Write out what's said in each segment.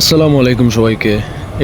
আসসালামু আলাইকুম সবাইকে।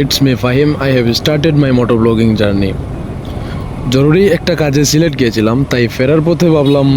It's me Fahim I have started my motor blogging journey জরুরি একটা কাজে সিলেট গিয়েছিলাম, তাই ফেরার পথে ভাবলাম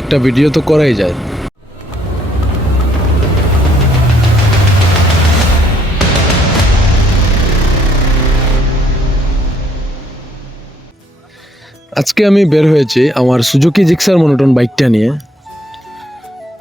একটা ভিডিও তো করাই যায়। আজকে আমি বের হয়েছি আমার সুজুকি জিক্সার মনোটন বাইকটা নিয়ে।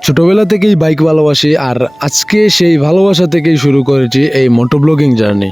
ছোটবেলা থেকেই বাইক ভালোবাসি আর আজকে সেই ভালোবাসা থেকেই শুরু করেছি এই মোটো ব্লগিং জার্নি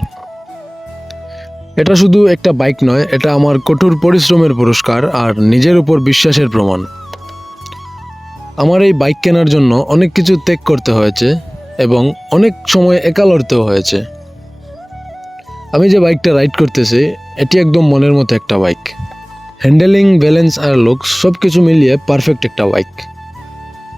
এটা শুধু একটা বাইক নয়, এটা আমার কঠোর পরিশ্রমের পুরস্কার আর নিজের উপর বিশ্বাসের প্রমাণ। আমার এই বাইক কেনার জন্য অনেক কিছু ত্যাগ করতে হয়েছে এবং অনেক সময় একা লড়তেও হয়েছে। আমি যে বাইকটা রাইড করতেছি, এটি একদম মনের মতো একটা বাইক হ্যান্ডেলিং ব্যালেন্স আর লুক সব কিছু মিলিয়ে পারফেক্ট একটা বাইক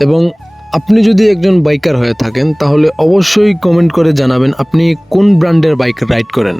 এবং আপনি যদি একজন বাইকার হয়ে থাকেন, তাহলে অবশ্যই কমেন্ট করে জানাবেন আপনি কোন ব্র্যান্ডের বাইক রাইড করেন।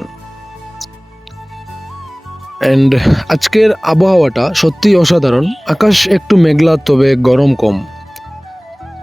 অ্যান্ড আজকের আবহাওয়াটা সত্যিই অসাধারণ। আকাশ একটু মেঘলা, তবে গরম কম।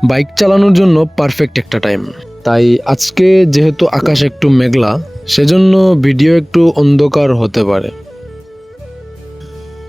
বাইক চালানোর জন্য পারফেক্ট একটা টাইম তাই আজকে যেহেতু আকাশ একটু মেঘলা, সেজন্য ভিডিও একটু অন্ধকার হতে পারে।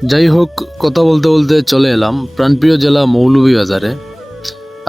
যাই হোক, কথা বলতে বলতে চলে এলাম। প্রাণপ্রিয় জেলা মৌলভীবাজারে।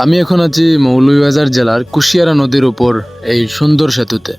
আমি এখন আছি মৌলভীবাজার জেলার কুশিয়ারা নদীর উপর এই সুন্দর সেতুতে।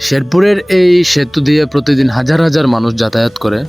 শেরপুরের এই সেতু দিয়ে প্রতিদিন হাজার হাজার মানুষ যাতায়াত করে।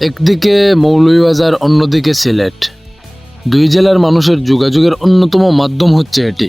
একদিকে মৌলভীবাজার, অন্যদিকে সিলেট। দুই জেলার মানুষের যোগাযোগের অন্যতম মাধ্যম হচ্ছে এটি।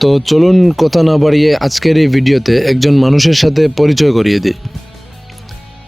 তো চলুন কথা না বাড়িয়ে আজকের এই ভিডিওতে একজন মানুষের সাথে পরিচয় করিয়ে দিই।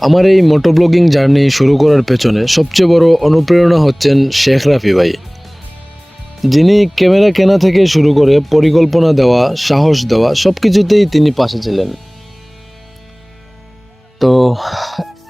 আমার এই মোটো ব্লগিং জার্নি শুরু করার পেছনে সবচেয়ে বড় অনুপ্রেরণা হচ্ছেন শেখ রাফি ভাই। যিনি ক্যামেরা কেনা থেকে শুরু করে পরিকল্পনা দেওয়া, সাহস দেওয়া সব কিছুতেই তিনি পাশে ছিলেন। তো,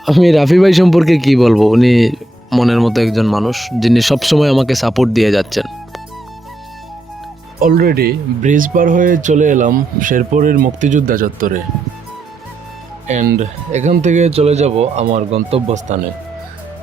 আমি রাফি ভাই সম্পর্কে কি বলব? উনি মনের মতো একজন মানুষ, যিনি সবসময় আমাকে সাপোর্ট দিয়ে যাচ্ছেন। অলরেডি ব্রিজ পার হয়ে চলে এলাম শেরপুরের মুক্তিযোদ্ধা চত্বরে। অ্যান্ড এখান থেকে চলে যাব আমার গন্তব্যস্থানে।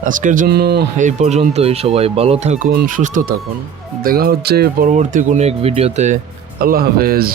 আজকের জন্য এই পর্যন্তই। সবাই ভালো থাকুন, সুস্থ থাকুন। দেখা হচ্ছে পরবর্তী কোনো এক ভিডিওতে। আল্লাহ হাফেজ।